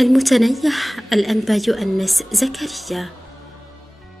المتنيح الأنبا يؤنس زكريا.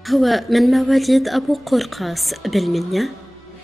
هو من مواليد أبو قرقاس بالمنيا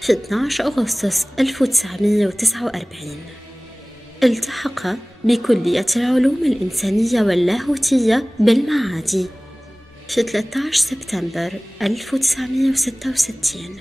في 12 أغسطس 1949 التحق بكلية العلوم الإنسانية واللاهوتية بالمعادي. في 13 سبتمبر 1966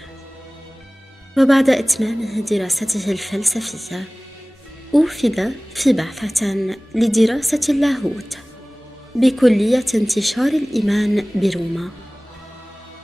وبعد إتمامه دراسته الفلسفية أوفد في بعثة لدراسة اللاهوت بكلية انتشار الإيمان بروما.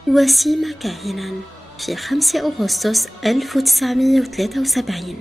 وسيم كاهنا في 5 أغسطس 1973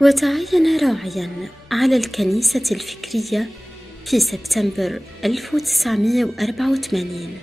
وتعين راعيا على الكنيسة الفكرية في سبتمبر 1984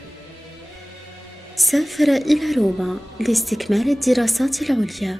سافر إلى روما لاستكمال الدراسات العليا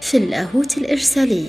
في اللاهوت الإرسالي.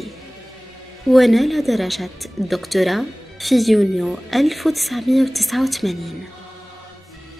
ونال درجة الدكتوراه في يونيو 1989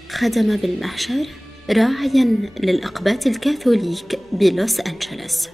خدم بالمحشر راعيا للأقباط الكاثوليك بلوس أنجلوس.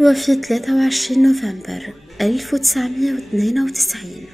وفي 23 نوفمبر 1992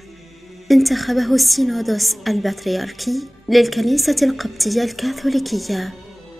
انتخبه السينودوس البطريركي للكنيسة القبطية الكاثوليكية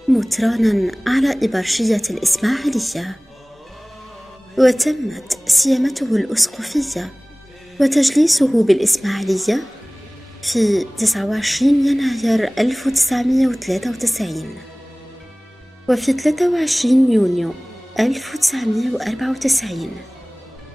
مطرانا على إبرشية الإسماعيلية. وتمت سيامته الأسقفية وتجليسه بالإسماعيلية في 29 يناير 1993 وفي 23 يونيو 1994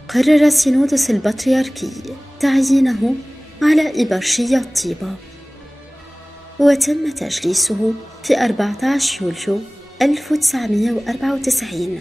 قرر سينودس البطريركي تعيينه على إبرشية طيبة وتم تجليسه في 14 يوليو 1994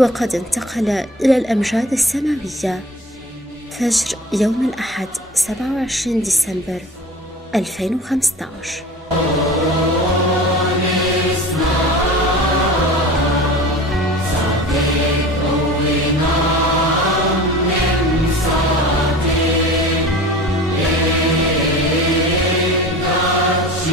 وقد انتقل إلى الأمجاد السماوية. فجر يوم الأحد 27 ديسمبر 2015